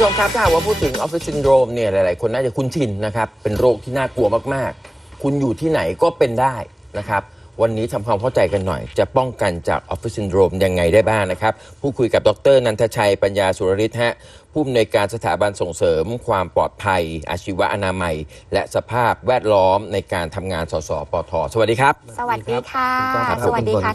ผู้ชมครับถ้าหากว่าพูดถึงออฟฟิศซินโดรมเนี่ยหลายๆ คนน่าจะคุ้นชินนะครับ เป็นโรคที่น่ากลัวมากๆ คุณอยู่ที่ไหนก็เป็นได้นะครับ วันนี้ทำความเข้าใจกันหน่อย จะป้องกันจากออฟฟิศซินโดรมยังไงได้บ้างนะครับผู้คุยกับดร นันทชัย ปัญญาสุรฤทธิ์ฮะผู้อำนวยการสถาบันส่งเสริม ความปลอดภัย อาชีวะอนามัย และสภาพแวดล้อมในการทำงานสสปทสวัสดีครับ สวัสดีค่ะ ครับสวัสดีค่ะ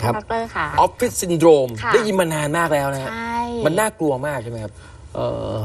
ครัท่านบดรค่ะ ออฟฟิศซินโดรมค่ะ ได้ยินมานานมากแล้วนะฮะใช่ มันน่ากลัวมากใช่ไหมครับ เออ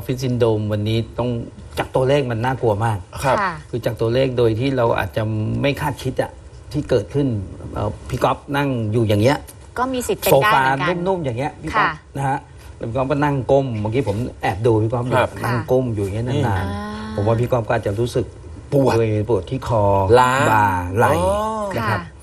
ฟฟิศซินโดมวันนี้ต้องจากตัวเลขมันน่ากลัวมาก ครับ ค่ะ คือจากตัวเลขโดยที่เราอาจจะไม่คาดคิดอะที่เกิดขึ้นเอ่อพี่ก๊อฟนั่งอยู่อย่างเงี้ย ก็มีสิทธิ์เป็นโซได้ฟาเหมือนกัน นุ่มๆอย่างเงี้ยพี่ก๊อฟค่ะนะฮะแล้วพี่ก๊อฟก็นั่งก้มเมื่อกี้ผมแอบดูพี่ก๊อฟอยู่ครับนั่งค่ะก้มอยู่อย่างเงี้ยนานอ่าๆผมว่าพี่ก๊อฟก็อาจจะรู้สึกปวดบริเนปวดที่คอล้าบ่าไหล่อ๋อ นะครับ ค่ะ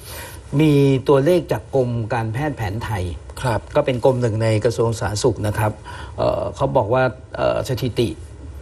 มีตัวเลขจากกรมการแพทย์แผนไทย ครับก็เป็นกรมหนึ่งในกระทรวงสาธารณสุขนะครับเอ่อเขาบอกว่าเอ่อสถิติ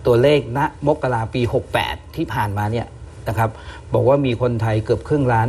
ตัวเลขณมกราปี 68 ที่ผ่านมาเนี่ยนะครับบอกว่ามีคนไทยเกือบครึ่งล้าน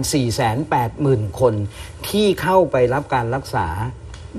480,000 คนที่เข้าไปรับการรักษา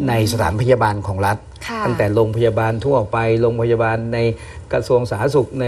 ในสถานพยาบาลของรัฐ ค่ะตั้งแต่โรงพยาบาลทั่วไปโรงพยาบาลในกระทรวงสาธารณสุขใน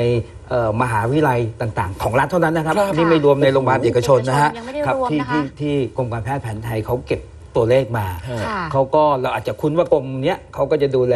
เอ่อมหาวิทยาลัยต่างๆ ของรัฐเท่านั้นนะครับครับนี่ไม่รวมในโรงพยาบาลเอกชนนะฮะยังไม่ได้ครับรวมที่นะคะ ที่ที่กรมการแพทย์แผนไทยเขาเก็บตัวเลขมาฮะค่ะ เขาก็เราอาจจะคุ้นว่ากรมเนี้ยเขาก็จะดูแล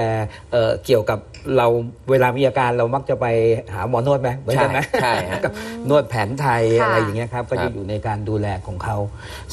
เอ่อเกี่ยวกับเราเวลามีอาการเรามักจะไปหาหมอนวดไหมเหมือนกันไหมใช่ใช่ฮะ กับนวดแผนไทยค่ะ อะไรอย่างเงี้ยครับก็ครัจะบอยู่ในการดูแลของเขา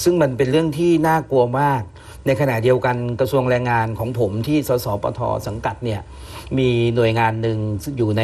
ซึ่งมันเป็นเรื่องที่น่ากลัวมาก ในขณะเดียวกันกระทรวงแรงงานของผมที่สสปทสังกัดเนี่ยมีหน่วยงานหนึ่งอยู่ใน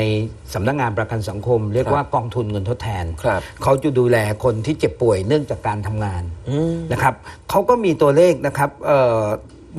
สำนักงานประกันสังคม เรียกว่ากองทุนเงินทดแทนครับเขาจะดูแลคนที่เจ็บป่วยเนื่องจากการทำงานอืมนะครับเขาก็มีตัวเลขนะครับเอ่อ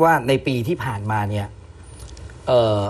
ว่าในปีที่ผ่านมาเนี่ยเอ่อ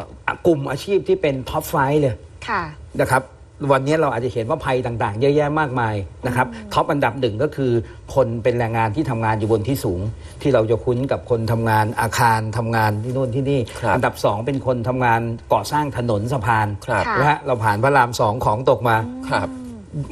กลุ่มอาชีพที่เป็นท็อปไฟเลยค่ะนะครับ วันนี้เราอาจจะเห็นว่าภัยต่างๆ เยอะแยะมากมายนะครับท็อปอันดับหนึ่งก็คือ คนเป็นแรงงานที่ทำงานอยู่บนที่สูง ที่เราจะคุ้นกับคนทำงานอาคารทำงานที่นู่นที่นี่ครับอันดับสองเป็นคนทำงานก่อสร้างถนนสะพานครับค่ะนะฮะเราผ่านพระรามสองของตกมาครับ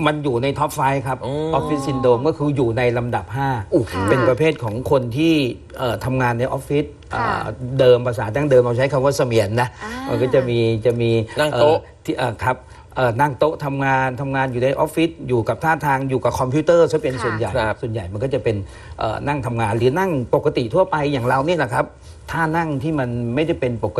มันอยู่ในท็อปไฟครับอือมอฟฟิศซินโดมก็คืออยู่ในลำดับ5โอ้โหเป็นประเภทของคนที่เอ่อทำงานในออฟฟิศค่ะเอ่อเดิมภาษาดั้งเดิมเราใช้คำว่าเสมียนนะอ่ามัมันก็จะมีจะมีนั่งโต๊ะเอ่อที่เอ่อครับเอ่อ นั่งโต๊ะทำงานทำงานอยู่ในออฟฟิศอยู่กับท่าทางอยู่กับคอมพิวเตอร์ซะเป็นค่ะส่วนใหญ่ครับส่วนใหญ่มันก็จะเป็นเอ่อนั่งทำงานหรือนั่งปกติทั่วไปอย่างเราเนี่ยแหละครับท่านั่งที่มันไม่ได้เป็นปก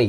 ติ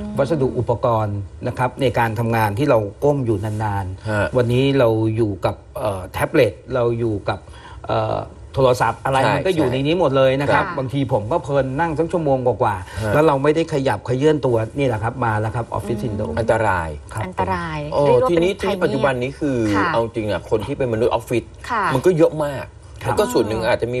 วัสดุอุปกรณ์นะครับในการทำงานที่เราก้มอยู่นานฮะๆวันนี้เราอยู่กับเอ่อแท็บเล็ตเราอยู่กับเอ่อ โทรศัพท์อะไรใช่มันก็อยู่ใช่ในนี้หมดเลยนะครับ ค่ะบางทีผมก็เพลินนั่งสักชั่วโมงกว่าฮะ ๆแล้วเราไม่ได้ขยับขยื่นตัวนี่แหละครับมาแล้วครับออฟฟิศซินโดมอันตรายครับอันตรายโอ้เรียกว่าทีนี้เป็ ที่ภัยปัจจุบันเงียนี้คือค่ะเอาจริงอะคนที่เป็นมนุษย์ออฟฟิศค่ะมันก็เยอะมาก ครับแล้วก็ส่วนหนึ่งอาจจะมี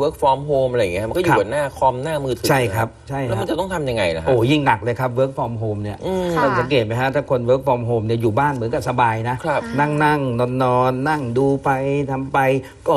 work from home อะไรอย่างเงี้ยมันก็อยู่ครับ กับหน้าคอมหน้ามือถือใช่ครับใช่แล้วมันครับจะต้องทำยังไงล่ะฮะ โอ้ยิ่งหนักเลยครับ work from home เนี่ยอืม ค่ะ ท่านสังเกตไหมฮะถ้าคน work from home เนี่ยอยู่บ้านเหมือนกับสบายนะครับ นั่งนั่งนอนนอนนั่งดูไปทำไปก็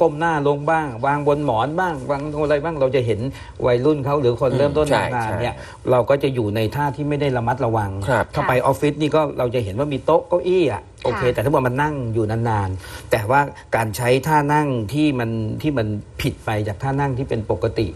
ก้มหน้าลงบ้าง วางบนหมอนบ้างวางอะไรบ้างเราจะเห็นวัยรุ่นเขาหรือคนอืมเริ่มต้นใช่ทำงานใช่เนี่ยเราก็จะอยู่ในท่าที่ไม่ได้ระมัดระวัง ครับ ถ้าไปออฟฟิศนี่ก็เราจะเห็นว่ามีโต๊ะเก้าอี้อะโอเคค่ะแต่ถ้าว่ามันนั่งอยู่นานๆ แต่ว่าการใช้ท่านั่งที่มันที่มันผิดไปจากท่านั่งที่เป็นปกติ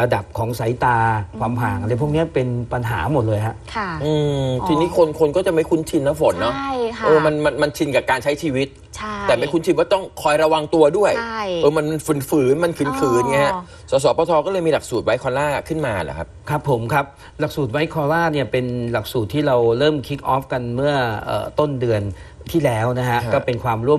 ระดับของสายตาความห่างอะไรพวกเนี้ยเป็นปัญหาหมดเลยฮะ ค่ะ อืมอ๋อทีนี้คนคนก็จะไม่คุ้นชินนะฝนเนาะใช่ค่ะ เออมันมันมันชินกับการใช้ชีวิต ใช่ แต่ไม่คุ้นชินว่าต้องคอยระวังตัวด้วย ใช่ เออ มันฝืนฝืนๆมันขืนขืนๆไงฮะอ๋อสสปทก็เลยมีหลักสูตรไวคอล่าขึ้นมาเหรอครับ ครับผมครับ หลักสูตรไวคอร่าเนี่ยเป็นหลักสูตรที่เราเริ่มคิกออฟกันเมื่อเออต้นเดือนที่แล้วนะฮะ ครับก็เป็นความร่ว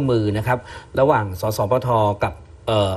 มมือนะครับ ระหว่างสสปทกับเอ่อ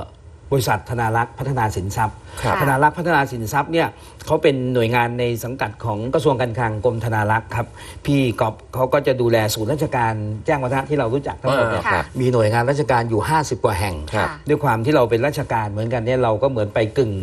บริษัทธนารักษ์พัฒนาสินทรัพย์ ครับ ธนารักษ์พัฒนาสินทรัพย์เนี่ยเขาเป็นหน่วยงานในสังกัดของกระทรวงการคลังกรมธนารักษ์ครับ พี่กอบเขาก็จะดูแลศูนย์ราชการแจ้งวัฒนะที่เรารู้จักทั้งหมดเนี่ยอ่าครับ มีหน่วยงานราชการอยู่ 50 กว่าแห่ง ครับค่ะด้วยความที่เราเป็นราชการเหมือนกันเนี่ยเราก็เหมือนไปกึ่ง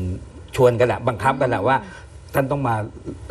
ชวนกันแหละบังคับกันแหละว่า ท่านต้องมา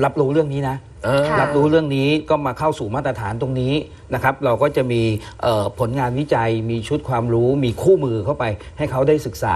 รับรู้เรื่องนี้นะอ่าค่ะ รับรู้เรื่องนี้ก็มาเข้าสู่มาตรฐานตรงนี้นะครับ เราก็จะมีเอ่อผลงานวิจัย มีชุดความรู้ มีคู่มือเข้าไป ให้เขาได้ศึกษา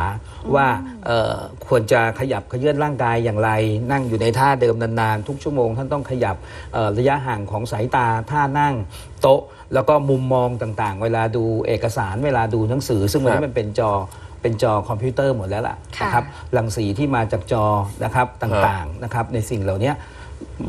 ว่าเอ่อควรจะขยับเขยื่อนร่างกายอย่างไร นั่งอยู่ในท่าเดิมนานๆ ทุกชั่วโมงท่านต้องขยับเอ่อระยะห่างของสายตาท่านั่งโต๊ะ แล้วก็มุมมองต่างๆ เวลาดูเอกสารเวลาดูหนังสือ ซึ่งวันครันี้บมันเป็นจอ เป็นจอคอมพิวเตอร์หมดแล้วล่ะค่ะ นะครับรังสีที่มาจากจอนะครับต่างๆนะครับในสิ่งเหล่านี้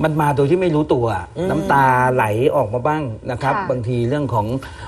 มันมาโดยที่ไม่รู้ตัวอืมน้ำตาไหลออกมาบ้างนะครับ ค่ะ บางทีเรื่องของ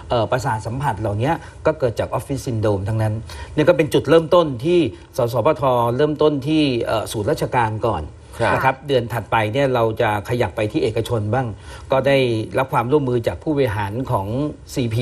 เออประสาทสัมผัสเหล่านี้ก็เกิดจากออฟฟิศซินโดมทั้งนั้นนี่ก็เป็นจุดเริ่มต้นที่สสปทเริ่มต้นที่เอ่อศูนย์ราชการก่อน ครับนะครับเดือนถัดไปเนี่ยเราจะขยับไปที่เอกชนบ้าง ก็ได้รับความร่วมมือจากผู้บริหารของ CP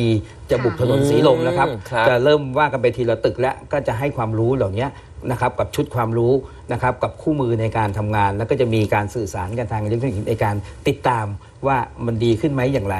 จะบุกถนนสีลมนะครับอืมครับ จะเริ่มว่ากันไปทีละตึกแล้วก็จะให้ความรู้เหล่านี้นะครับกับชุดความรู้นะครับกับคู่มือในการทำงาน แล้วก็จะมีการสื่อสารกันทางอิเล็กทรอนิกส์ในการติดตาม ว่ามันดีขึ้นไหมอย่างไร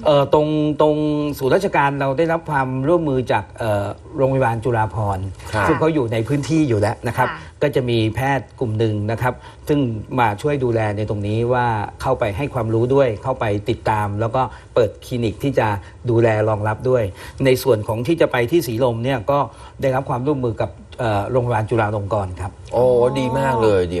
เอ่อตรงตรงศูนย์ราชการเราได้รับความร่วมมือจากเอ่อโรงพยาบาลจุฬาภรณ์ครับซึ่งเขาอยู่ในพื้นที่อยู่แล้วนะครับค่ะก็จะมีแพทย์กลุ่มหนึ่งนะครับ ซึ่งมาช่วยดูแลในตรงนี้ว่าเข้าไปให้ความรู้ด้วยเข้าไปติดตาม แล้วก็เปิดคลินิกที่จะดูแลรองรับด้วย ในส่วนของที่จะไปที่สีลมเนี่ยก็ได้รับความร่วมมือกับเอ่อโรงพยาบาลจุฬาลงกรณ์ครับโอ้ดีมากเลยดี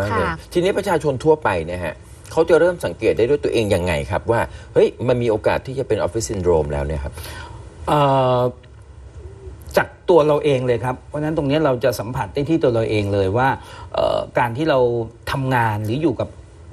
มากเลยค่ะทีนี้ประชาชนทั่วไปเนี่ยฮะ เขาจะเริ่มสังเกตได้ด้วยตัวเองยังไงครับ ว่าเฮ้ยมันมีโอกาสที่จะเป็นออฟฟิศซินโดรมแล้วเนี่ยครับ เอ่อจากตัวเราเองเลยครับ เพราะฉะนั้นตรงนี้เราจะสัมผัสได้ที่ตัวเราเองเลยว่าเอ่อการที่เราทำงานหรืออยู่กับ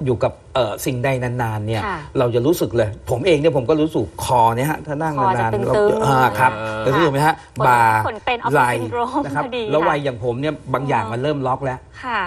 อยู่กับเอ่อสิ่งใดนานๆเนี่ยค่ะเราจะรู้สึกเลย ผมเองเนี่ยผมก็รู้สึกคอเนี่ยฮะถ้านั่งคอจะนานตึๆงๆเราอ่าครับอ่าจะรู้สึกไหมฮะคนบ่าคนเป็นออฟฟิศไหล่ซินโดรมนะครับพอดีแล้วค่ะ วัยอย่างผมเนี่ยบางอย่างมันเริ่มล็อกแล้ว ค่ะ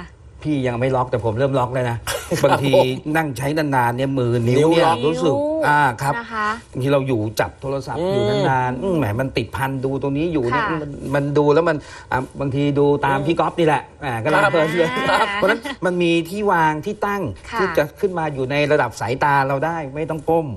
พี่ยังไม่ล็อกแต่ผมเริ่มล็อกแล้วนะ บางทีนั่งใช้นานๆเนี่ยมือนิ้วนิ้วเนี่ยล็อกรู้สึก อ่าครับนะคะบางทีเราอยู่จับโทรศัพท์อืมอยู่นานๆอื้อแหมมันติดพันดูตรงนี้อยู่เนี่ยค่ะมันมันดูแล้วมันอะบางทีดูตามพี่ก๊อฟนี่แหละอ่าก็ลังครับเพลินเลยครับเพราะฉะนั้นมันมีที่วางที่ตั้งค่ะ ที่จะขึ้นมาอยู่ในระดับสายตาเราได้ไม่ต้องก้ม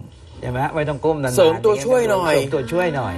ใช่ไหมไม่ต้องก้มนานๆเสริมตัวช่วยหน่อย เสริมตัวช่วยหน่อย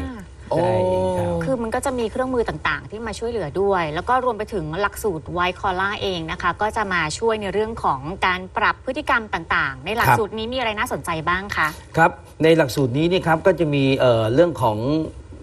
โอ้ใช่ครับ คือมันก็จะมีเครื่องมือต่างๆ ที่มาช่วยเหลือด้วย แล้วก็รวมไปถึงหลักสูตรไวคอล่าเองนะคะ ก็จะมาช่วยในเรื่องของการปรับพฤติกรรมต่าง ๆ ในหลักครับสูตรนี้มีอะไรน่าสนใจบ้างคะ ครับ ในหลักสูตรนี้นี่ครับก็จะมีเอ่อเรื่องของ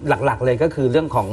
หลักๆเลยก็คือเรื่องของ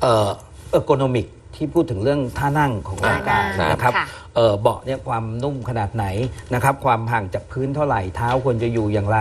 เอ่อเออร์โกนมิก ที่พูดถึงเรื่องท่านั่งของร่างกายอ่านนะครับค่ะเอ่อเบาะเนี่ยความนุ่มขนาดไหนนะครับ ความห่างจากพื้นเท่าไหร่เท้าควรจะอยู่อย่างไร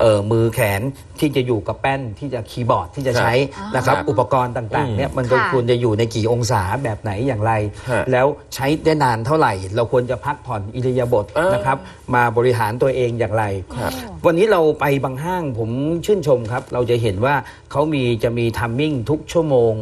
เอ่อมือแขนที่จะอยู่กับแป้นที่จะคีย์บอร์ดที่จะใช้นะครับครับอุปกรณ์ต่างๆเนี่ยมันก็ค่ะควรจะอยู่ในกี่องศาแบบไหนอย่างไรฮะแล้วใช้ได้นานเท่าไหร่ เราควรจะพักผ่อนอิริยาบถเออนะครับ มาบริหารตัวเองอย่างไรครับวันนี้เราไปบางห้างผมชื่นชมครับ เราจะเห็นว่าเขามีจะมีทัมมิ่งทุกชั่วโมง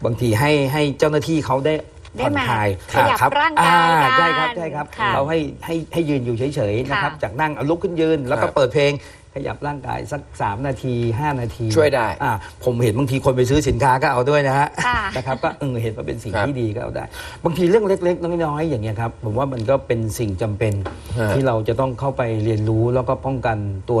บางทีให้ให้เจ้าหน้าที่เขาได้ได้ผ่อนมาคลายขยับอ่ร่างกายอ่กันใช่ครับใช่ครับค่ะ เราให้ให้ให้ยืนอยู่เฉยๆนะครับค่ะจากนั่งเอาลุกขึ้นยืนแล้วคก็รับเปิดเพลง ขยับร่างกายสัก 3 นาที 5 นาทีช่วยได้อ่าผมเห็นบางทีคนไปซื้อสินค้าก็เอาด้วยนะฮะค่ะ นะครับก็เออเห็นว่าเป็นสิ่งครับที่ดีก็เอาได้ บางทีเรื่องเล็ก ๆ น้อยๆอย่างเงี้ยครับผมว่ามันก็เป็นสิ่งจำเป็นฮะ ที่เราจะต้องเข้าไปเรียนรู้แล้วก็ป้องกันตัว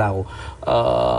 เราเอ่อ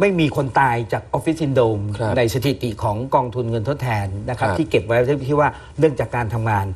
ไม่มีคนตายจากออฟฟิศซินโดมครับในสถิติของกองทุนเงินทดแทนนะครับครับ ที่เก็บไว้ที่ว่าเรื่องจากการทำงาน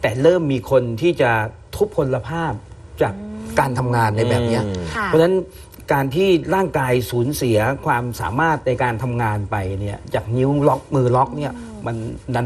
แต่เริ่มมีคนที่จะทุพพลภาพจาก การทำงานในแบบเนี้ยอืมค่ะ เพราะฉะนั้นการที่ร่างกายสูญเสียความสามารถในการทำงานไปเนี่ยจากนิ้วล็อกมือล็อกเนี่ยมัน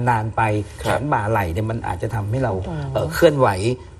นานๆไปคแขรับนบ่าไหล่เนี่ยมันอาจจะทำให้เราเอ่อเคลื่อนไหว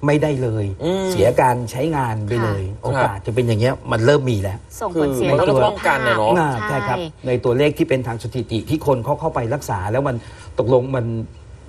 ไม่ได้เลยอืมเสียการใช้งานไปเลย โอกาสจะเป็นอย่างเงี้ยมันเริ่มมีแล้ว ส่งคืผอลเสียมันก็ต้องต่ป้องกันนะเนาะอ่าใช่ครับ ในตัวเลขที่เป็นทางสถิติที่คนเขาเข้าไปรักษาแล้วมันตกลงมัน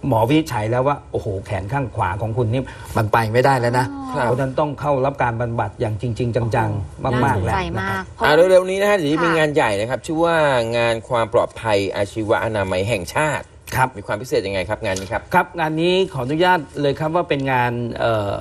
หมอวินิจฉัยแล้วว่าโอ้โหแขนข้างขวาของคุณนี่มันไปไม่ได้แล้วนะครับเพราะฉะนั้นต้องเข้ารับการบำบัดอย่างจริง ๆ จังๆ มากๆแล้วน่สนใจนะมาครักบเพราะอ่าเร็วๆนี้นะฮะเดี๋ยวจะมีค่ะงานใหญ่นะครับ ชื่อว่างานความปลอดภัยอาชีวะอนามัยแห่งชาติ ครับ มีความพิเศษยังไงครับงานนี้ครับ ครับงานนี้ขออนุญาตเลยครับว่าเป็นงานเอ่อ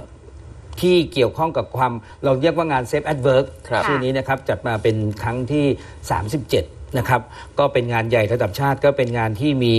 ที่เกี่ยวข้องกับความเราเรียกว่างาน Safe at Work ครับ ชื่อนี้นะครับจัดมาเป็นครั้งที่ 37 นะครับก็เป็นงานใหญ่ระดับชาติก็เป็นงานที่มี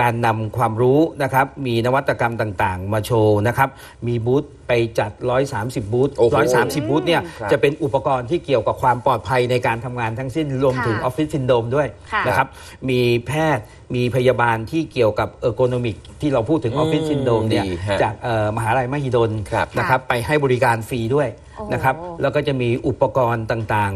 การนำความรู้นะครับมีนวัตกรรมต่างๆ มาโชว์นะครับมีบูธไปจัด 130 บูธ โอ้โห130 บูธเนี่ยครับจะเป็นอุปกรณ์ที่เกี่ยวกับความปลอดภัยในการทำงานทั้งสิ้นรวมถึงอค่ะอฟฟิศซินโดมด้วยค่ะ นะครับมีแพทย์มีพยาบาลที่เกี่ยวกับเออร์โกนมิกที่เราพูดถึงออฟฟิศซินโดมเนี่ยดีฮะจากเอ่อมหาลัยมหิดลครับ นะครับไปให้บริการฟรีด้วยโอ้ นะครับแล้วก็จะมีอุปกรณ์ต่าง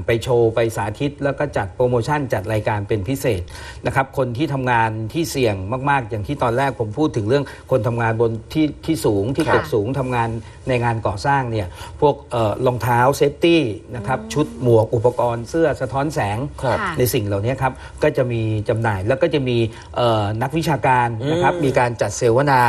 ๆ ไปโชว์ไปสาธิต แล้วก็จัดโปรโมชั่นจัดรายการเป็นพิเศษนะครับคนที่ทำงานที่เสี่ยงมากๆ อย่างที่ตอนแรกผมพูดถึงเรื่องคนทำงานบนที่ที่สูงที่ครับตึกสูงทำงานในงานก่อสร้างเนี่ยพวกเอ่อรองเท้าเซฟตี้นะครับชุดหมวกอุปกรณ์เสื้อสะท้อนแสง ครับ ค่ะ ในสิ่งเหล่านี้ครับก็จะมีจำหน่ายแล้วก็จะมีเอ่อนักวิชาการนะครับอืมมีการจัดเสวนา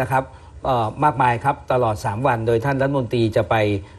นะครับเอ่อมากมายครับตลอด 3 วัน โดยท่านรัฐมนตรีจะไป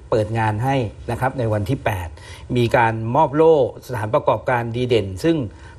เปิดปิดงานให้นะครับในวันที่ 8 มีการมอบโล่สถานประกอบการดีเด่น ซึ่ง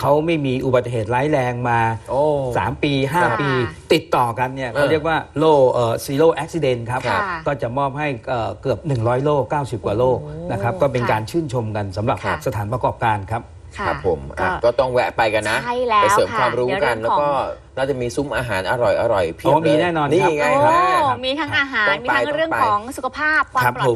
เขาไม่มีอุบัติเหตุร้ายแรงมา โอ้ 3 ปีค่ะ5ปี ติดต่อกันเนี่ยเออเขาเรียกว่าโล่เอ่อ zero accident ครับ ค่ะก็จะมอบให้เอ่อเกือบ 100 โล่90 กว่าโล่นะครับ ก็เป็นค่ะการชื่นชมกันสำหรับค่ะ สถานประกอบการครับค่ะครับผมอะก็ก็ต้องแวะไปกันนะ ใช่แล้วไปเสริมค่ะความรู้เดี๋ยวกันเรื่องแล้วก็ของ น่าจะมีซุ้มอาหารอร่อยอร่อยๆเพียบโอ้เลยมีแน่นอนนี่ครับไงโอ้ครับ มีทั้งอาหาร ต้องมีไปทั้งเรื่องต้องไปของสุขภาพความครับปลอด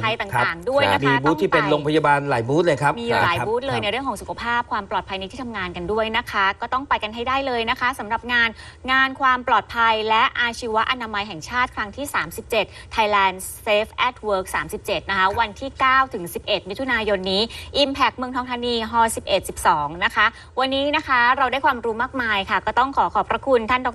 ภัยผมครับต่างๆ ด้วยนะมีคะบูธที่เป็นองโรงพยาบาลหลายบูธเลยครับมีหลายครับบูธเลยคในรับเรื่องของสุขภาพความปลอดภัยในที่ทำงานกันด้วยนะคะ ก็ต้องไปกันให้ได้เลยนะคะสำหรับงานงานความปลอดภัยและอาชีวะอนามัยแห่งชาติครั้งที่ 37 Thailand Safe at Work 37 นะคะ วันที่ 9 ถึง 11 มิถุนายนนี้ Impact เมืองทองธานีฮ11 12 นะคะ วันนี้นะคะเราได้ความรู้มากมายค่ะ ก็ต้องขอขอบพระคุณท่านด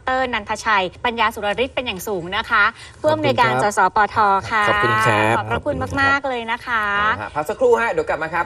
ร นันทชัย ปัญญาสุรฤทธิ์เป็นอย่างสูงนะคะผู้อำนวยการขอบจคุณสครับปทค่ะขอบคุณครับขอบพระคุณมาก ๆ เลยนะคะอ่าฮะพักสักครู่ฮะเดี๋ยวกลับมาครับ